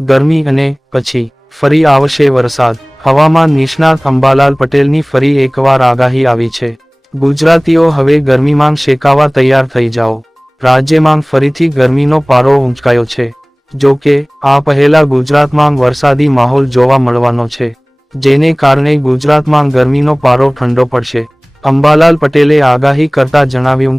ગરમી અને પછી ફરી આવશે વરસાદ. હવામાન નિષ્ણાત અંબાલાલ પટેલની ફરી એકવાર આગાહી આવી છે. ગુજરાતીઓ, હવે ગરમીમાં શેકાવા તૈયાર થઈ જાઓ. રાજ્યમાં ફરીથી ગરમીનો પારો ઊંચકાયો છે. જો કે, આ પહેલા ગુજરાતમાં વરસાદી માહોલ જોવા મળવાનો છે, જેને કારણે ગુજરાતમાં ગરમીનો પારો ઠંડો પડશે. અંબાલાલ પટેલે આગાહી કરતા જણાવ્યું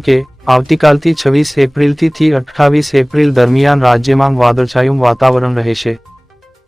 કે આવતીકાલથી છવ્વીસ એપ્રિલથી અઠ્ઠાવીસ એપ્રિલ દરમિયાન રાજ્યમાં વાદળછાયું વાતાવરણ રહેશે.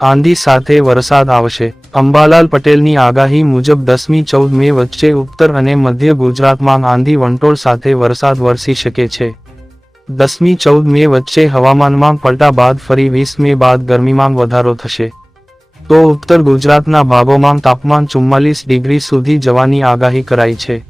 આંધી સાથે વરસાદ આવશે. અંબાલાલ પટેલની આગાહી મુજબ દસમી ચૌદ મે વચ્ચે ઉત્તર અને મધ્ય ગુજરાતમાં આંધી વંટોળ સાથે વરસાદ વરસી શકે છે. દસમી ચૌદ મે વચ્ચે હવામાનમાં પલટા બાદ ફરી વીસ મે બાદ ગરમીમાં વધારો થશે. તો ઉત્તર ગુજરાતના ભાગોમાં તાપમાન ચુમ્માલીસ ડિગ્રી સુધી જવાની આગાહી કરાઈ છે.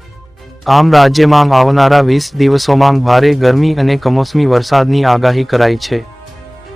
આમ રાજ્યમાં આવનારા વીસ દિવસોમાં ભારે ગરમી અને કમોસમી વરસાદની આગાહી કરાઈ છે.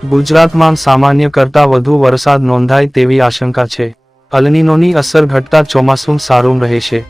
ગુજરાતમાં સામાન્ય કરતાં વધુ વરસાદ નોંધાય તેવી આશંકા છે. અલનીનોની અસર ઘટતા ચોમાસું સારું રહેશે.